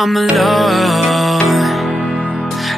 I'm alone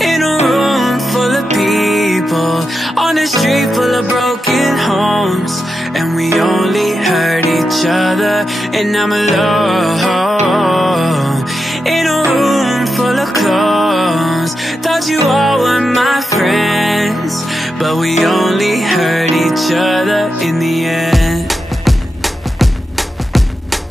In a room full of people On a street full of broken homes And we only hurt each other And I'm alone In a room full of clones Thought you all were my friends But we only hurt each other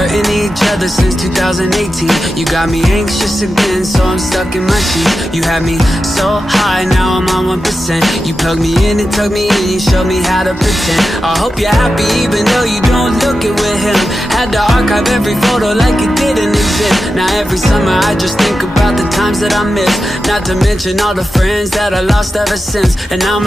Hurting each other since 2018 You got me anxious again, so I'm stuck in my sheet You had me so high, now I'm on 1% You plugged me in and tugged me in, you showed me how to pretend. I hope you're happy even though you don't look it with him. Had to archive every photo like it didn't exist. Now every summer I just think about the times that I miss. Not to mention all the friends that I lost ever since. And I'm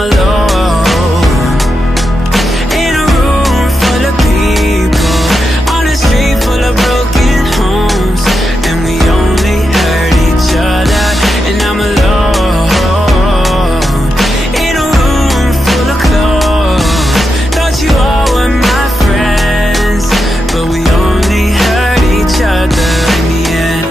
alone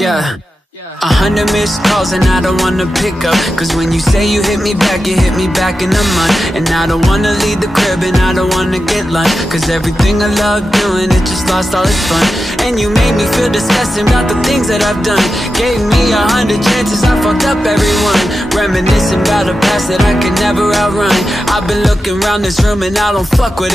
Yeah. A hundred missed calls and I don't wanna pick up. Cause when you say you hit me back, you hit me back in a month And I don't wanna leave the crib and I don't wanna get lunch. Cause everything I love doing, it just lost all its fun. And you made me feel disgusting about the things that I've done. Gave me a hundred chances, I fucked up everyone. Reminiscing about a past that I can never outrun. I've been looking around this room and I don't fuck with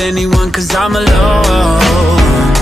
anyone Cause I'm alone